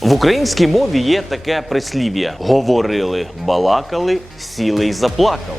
В українській мові є таке прислів'я: говорили, балакали, сіли й заплакали.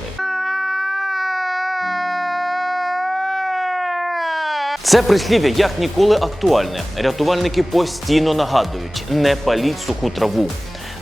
Це прислів'я як ніколи актуальне. Рятувальники постійно нагадують: не паліть суху траву.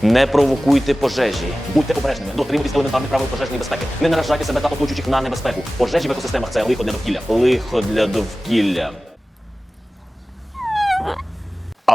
Не провокуйте пожежі, будьте обережними, дотримуйтесь елементарних правил пожежної безпеки, не наражайте себе та оточуючих на небезпеку. Пожежі в екосистемах це лихо для довкілля. Лихо для довкілля.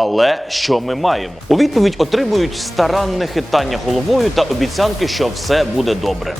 Але що ми маємо? У відповідь отримують старанне хитання головою та обіцянки, що все буде добре.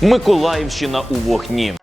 Миколаївщина у вогні.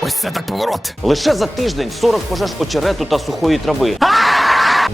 Ось це так поворот. Лише за тиждень 40 пожеж очерету та сухої трави.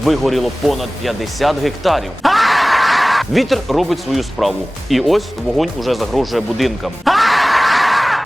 Вигоріло понад 50 гектарів. Вітер робить свою справу. І ось вогонь уже загрожує будинкам.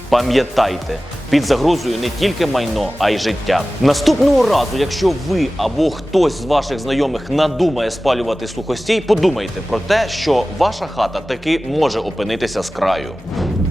Пам'ятайте, під загрозою не тільки майно, а й життя. Наступного разу, якщо ви або хтось з ваших знайомих надумає спалювати сухостій, подумайте про те, що ваша хата таки може опинитися з краю.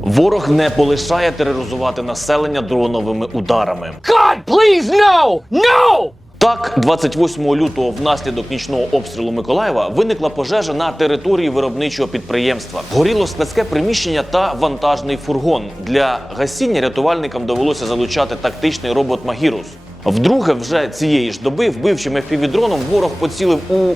Ворог не полишає тероризувати населення дроновими ударами. God, please, no! No! Так, 28 лютого внаслідок нічного обстрілу Миколаєва виникла пожежа на території виробничого підприємства. Горіло складське приміщення та вантажний фургон. Для гасіння рятувальникам довелося залучати тактичний робот Магірус. Вдруге, вже цієї ж доби, вбивчим FPV-дроном ворог поцілив у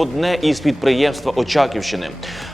одне із підприємства Очаківщини.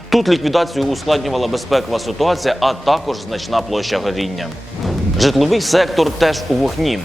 Тут ліквідацію ускладнювала безпекова ситуація, а також значна площа горіння. Житловий сектор теж у вогні.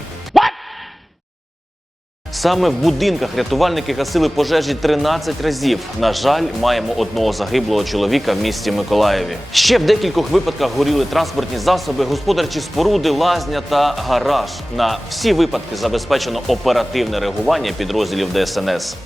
Саме в будинках рятувальники гасили пожежі 13 разів. На жаль, маємо одного загиблого чоловіка в місті Миколаєві. Ще в декількох випадках горіли транспортні засоби, господарчі споруди, лазня та гараж. На всі випадки забезпечено оперативне реагування підрозділів ДСНС.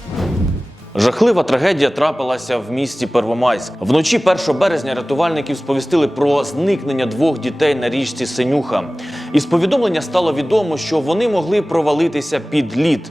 Жахлива трагедія трапилася в місті Первомайськ. Вночі 1 березня рятувальників сповістили про зникнення двох дітей на річці Синюха. Із повідомлення стало відомо, що вони могли провалитися під лід.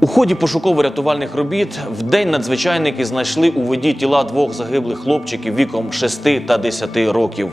У ході пошуково-рятувальних робіт в день надзвичайники знайшли у воді тіла двох загиблих хлопчиків віком 6 та 10 років.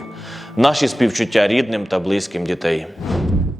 Наші співчуття рідним та близьким дітей.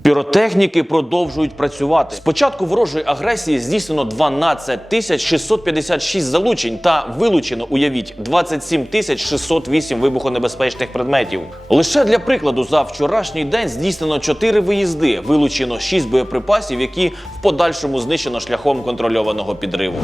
Піротехніки продовжують працювати. З початку ворожої агресії здійснено 12 тисяч 656 залучень та вилучено, уявіть, 27 тисяч 608 вибухонебезпечних предметів. Лише для прикладу, за вчорашній день здійснено 4 виїзди, вилучено 6 боєприпасів, які в подальшому знищено шляхом контрольованого підриву.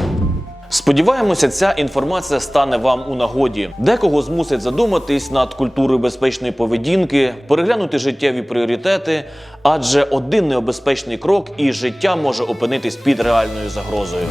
Сподіваємося, ця інформація стане вам у нагоді. Декого змусить задуматись над культурою безпечної поведінки, переглянути життєві пріоритети, адже один необезпечний крок і життя може опинитись під реальною загрозою.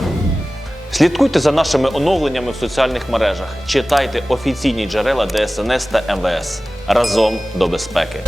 Слідкуйте за нашими оновленнями в соціальних мережах, читайте офіційні джерела ДСНС та МВС разом до безпеки.